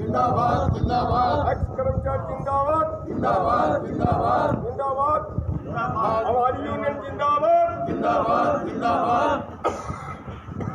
जिंदाबाद जिंदाबाद। एक्स कर्मचारी जिंदाबाद जिंदाबाद। जिंदाबाद। जिंदाबाद। हमारी यूनियन जिंदाबाद। जिंदाबाद जिंदाबाद।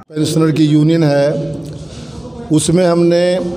पेंशनर की यूनियन है। उसमें हमने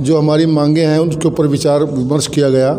जो हमारी मांगे हैं उनके ऊपर विचार विमर्श किया गया।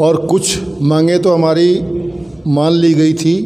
और कुछ मांगे तो हमारी मान ली गई थी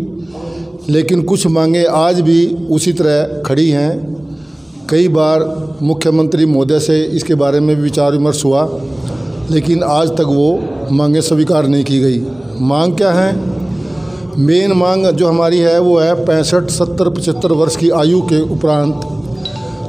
लेकिन कुछ मांगे आज भी उसी तरह खड़ी हैं। कई बार मुख्यमंत्री महोदय से इसके बारे में विचार विमर्श हुआ, लेकिन आज तक वो मांगे स्वीकार नहीं की गई। मांग क्या है? मेन मांग जो हमारी है, वो है पैंसठ, सत्तर, पचहत्तर वर्ष की आयु के उपरांत।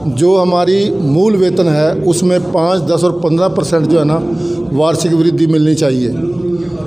जो हमारी मूल वेतन है, उसमें पाँच, दस और पंद्रह परसेंट जो है ना, वार्षिक वृद्धि मिलनी चाहिए।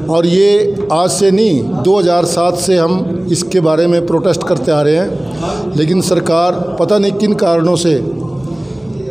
और ये आज से नहीं 2007 से हम इसके बारे में प्रोटेस्ट करते आ रहे हैं। लेकिन सरकार पता नहीं किन कारणों से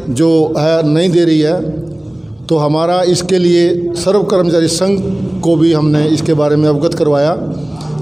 जो है नहीं दे रही है। तो हमारा इसके लिए सर्व कर्मचारी संघ को भी हमने इसके बारे में अवगत करवाया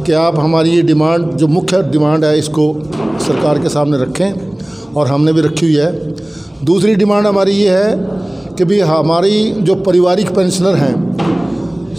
कि आप हमारी ये डिमांड, जो मुख्य डिमांड है, इसको सरकार के सामने रखें और हमने भी रखी हुई है। दूसरी डिमांड हमारी ये है कि भी हमारी जो पारिवारिक पेंशनर हैं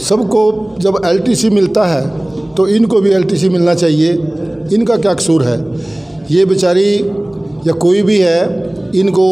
सबको जब एलटीसी मिलता है तो इनको भी एलटीसी मिलना चाहिए। इनका क्या कसूर है? ये बेचारी या कोई भी है इनको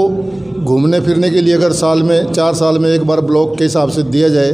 घूमने फिरने के लिए अगर साल में चार साल में एक बार ब्लॉक के हिसाब से दिया जाए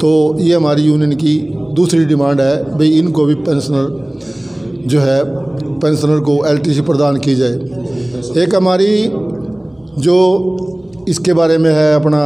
तो ये हमारी यूनियन की दूसरी डिमांड है भाई इनको भी पेंशनर जो है पेंशनर को एलटीसी प्रदान की जाए। एक हमारी जो इसके बारे में है अपना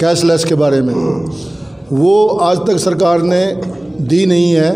कैशलेस के बारे में वो आज तक सरकार ने दी नहीं है,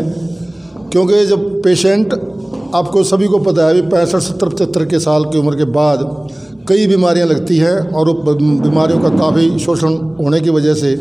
क्योंकि जब पेशेंट आपको सभी को पता है, अभी पैंसठ, सत्तर, पचहत्तर के साल की उम्र के बाद कई बीमारियाँ लगती हैं और बीमारियों का काफ़ी शोषण होने की वजह से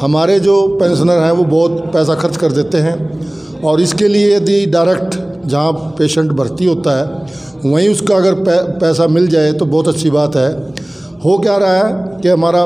हमारे जो पेंशनर हैं वो बहुत पैसा खर्च कर देते हैं और इसके लिए यदि डायरेक्ट जहाँ पेशेंट भर्ती होता है, वहीं उसका अगर पैसा मिल जाए तो बहुत अच्छी बात है। हो क्या रहा है कि हमारा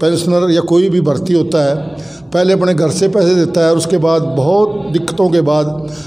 पेंशनर या कोई भी भर्ती होता है पहले अपने घर से पैसे देता है और उसके बाद बहुत दिक्कतों के बाद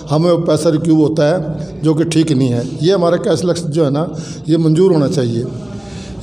हमें वो पैसा रिक्यूब होता है, जो कि ठीक नहीं है। ये हमारा कैशलेस जो है ना, ये मंजूर होना चाहिए।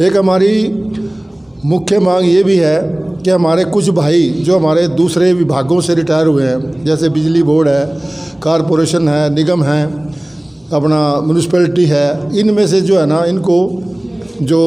एक हमारी मुख्य मांग ये भी है कि हमारे कुछ भाई जो हमारे दूसरे विभागों से रिटायर हुए हैं, जैसे बिजली बोर्ड है कारपोरेशन है, निगम है, अपना म्यूनसिपैलिटी है, इनमें से जो है ना, इनको जो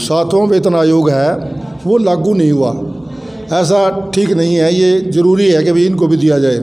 सातवां वेतन आयोग है, वो लागू नहीं हुआ। ऐसा ठीक नहीं है, ये ज़रूरी है कि भाई इनको भी दिया जाए।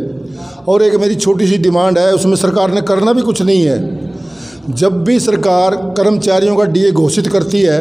और एक मेरी छोटी सी डिमांड है, उसमें सरकार ने करना भी कुछ नहीं है। जब भी सरकार कर्मचारियों का डीए घोषित करती है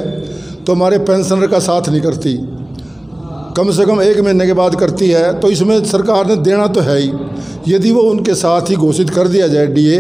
तो हमारे पेंशनर का साथ नहीं करती। कम से कम एक महीने के बाद करती है तो इसमें सरकार ने देना तो है ही। यदि वो उनके साथ ही घोषित कर दिया जाए डीए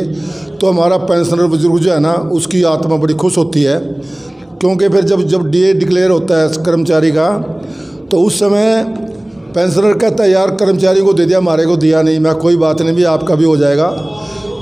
तो हमारा पेंशनर बुज़ुर्ग जो है ना, उसकी आत्मा बड़ी खुश होती है। क्योंकि फिर जब जब डीए डिक्लेयर होता है कर्मचारी का तो उस समय पेंशनर कहता है यार कर्मचारी को दे दिया हमारे को दिया नहीं। मैं कोई बात नहीं भी आपका भी हो जाएगा।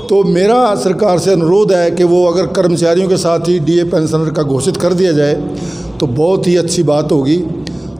तो मेरा सरकार से अनुरोध है कि वो अगर कर्मचारियों के साथ ही डीए पेंशनर का घोषित कर दिया जाए तो बहुत ही अच्छी बात होगी।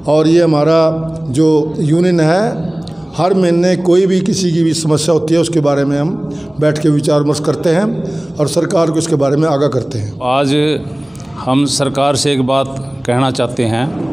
और ये हमारा जो यूनियन है, हर महीने कोई भी किसी की भी समस्या होती है, उसके बारे में हम बैठ के विचार विमर्श करते हैं और सरकार को इसके बारे में आगाह करते हैं। आज हम सरकार से एक बात कहना चाहते हैं।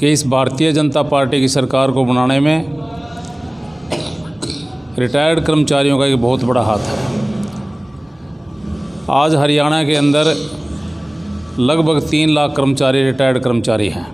कि इस भारतीय जनता पार्टी की सरकार को बनाने में रिटायर्ड कर्मचारियों का एक बहुत बड़ा हाथ है। आज हरियाणा के अंदर लगभग तीन लाख कर्मचारी रिटायर्ड कर्मचारी हैं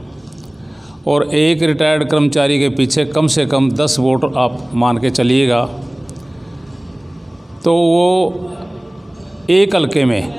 और एक रिटायर्ड कर्मचारी के पीछे कम से कम दस वोट आप मान के चलिएगा। तो वो एक हल्के में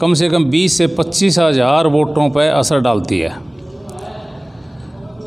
कम से कम बीस से पच्चीस हज़ार वोटों पर असर डालती है।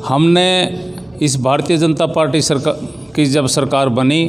हमने इस भारतीय जनता पार्टी सरकार की जब सरकार बनी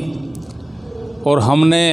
और हमने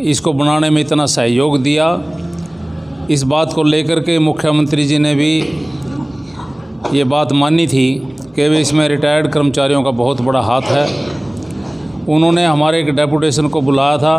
इसको बनाने में इतना सहयोग दिया, इस बात को लेकर के मुख्यमंत्री जी ने भी ये बात मानी थी कि वे इसमें रिटायर्ड कर्मचारियों का बहुत बड़ा हाथ है। उन्होंने हमारे एक डेपुटेशन को बुलाया था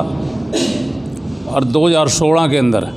और 2016 के अंदर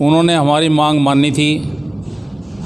उन्होंने हमारी मांग मानी थी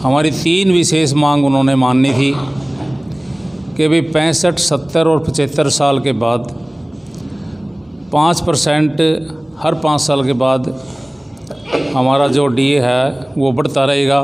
हमारी तीन विशेष मांग उन्होंने माननी थी कि भाई पैंसठ, सत्तर और पचहत्तर साल के बाद, पाँच परसेंट हर पाँच साल के बाद हमारा जो डीए है, वो बढ़ता रहेगा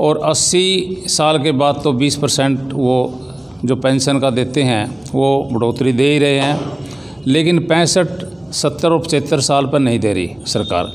और 80 साल के बाद तो 20 परसेंट वो जो पेंशन का देते हैं, वो बढ़ोतरी दे ही रहे हैं। लेकिन पैंसठ, सत्तर और पचहत्तर साल पर नहीं दे रही सरकार।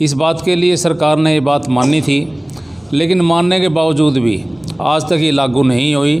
इस बात के लिए सरकार ने ये बात मानी थी, लेकिन मानने के बावजूद भी आज तक ये लागू नहीं हुई,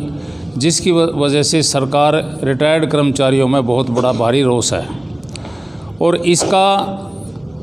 जिसकी वजह से सरकार रिटायर्ड कर्मचारियों में बहुत बड़ा भारी रोष है। और इसका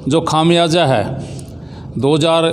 जो खामियाजा है 2000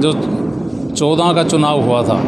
जो चौदह का चुनाव हुआ था,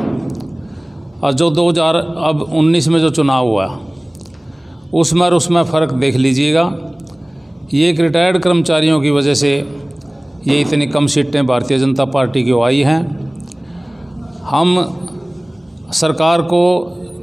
और जो 2000 अब 19 में जो चुनाव हुआ, उसमें और उसमें फ़र्क देख लीजिएगा। ये एक रिटायर्ड कर्मचारियों की वजह से ये इतनी कम सीटें भारतीय जनता पार्टी की आई हैं। हम सरकार को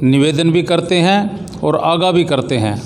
निवेदन भी करते हैं और आगाह भी करते हैं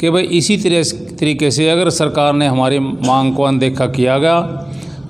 कि भाई इसी तरह तरीके से अगर सरकार ने हमारी मांग को अनदेखा किया गया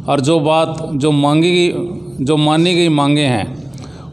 और जो बात जो मांगी गई जो मानी गई मांगे हैं,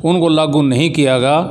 उनको लागू नहीं किया गया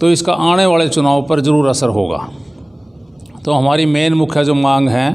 तो इसका आने वाले चुनाव पर ज़रूर असर होगा। तो हमारी मेन मुख्य जो मांग हैं,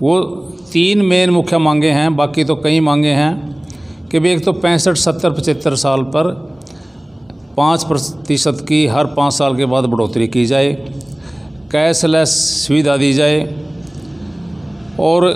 वो तीन मेन मुख्य मांगे हैं, बाकी तो कई मांगे हैं कि भाई एक तो पैंसठ, सत्तर, पचहत्तर साल पर पाँच प्रतिशत की हर पाँच साल के बाद बढ़ोतरी की जाए, कैशलेस सुविधा दी जाए, और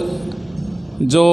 जो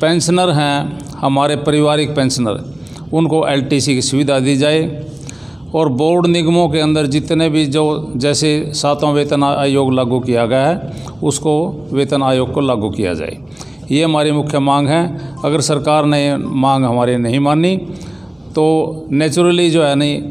पेंशनर हैं, हमारे पारिवारिक पेंशनर, उनको एलटीसी की सुविधा दी जाए और बोर्ड निगमों के अंदर जितने भी जो जैसे सातवां वेतन आयोग लागू किया गया है, उसको वेतन आयोग को लागू किया जाए। ये हमारी मुख्य मांग है। अगर सरकार ने मांग हमारी नहीं मानी तो नेचुरली जो है नहीं,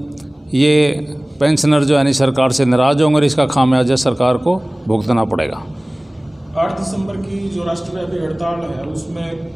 ये पेंशनर जो है नहीं, सरकार से नाराज़ होंगे और इसका खामियाजा सरकार को भुगतना पड़ेगा। आठ दिसंबर की जो राष्ट्रव्यापी हड़ताल है, उसमें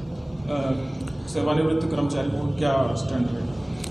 सेवानिवृत्त कर्मचारियों क्या स्टैंड है?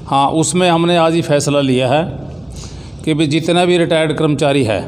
हाँ उसमें हमने आज ही फैसला लिया है कि भी जितना भी रिटायर्ड कर्मचारी है,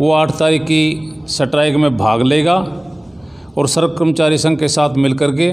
वो आठ तारीख की स्ट्राइक में भाग लेगा और सर्व कर्मचारी संघ के साथ मिलकर के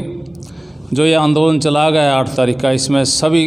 जो ये आंदोलन चला गया है आठ तारीख का, इसमें सभी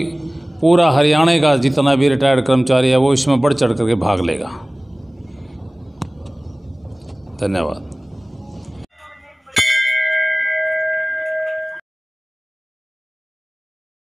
पूरा हरियाणा का जितना भी रिटायर्ड कर्मचारी है, वो इसमें बढ़ चढ़ करके भाग लेगा। धन्यवाद।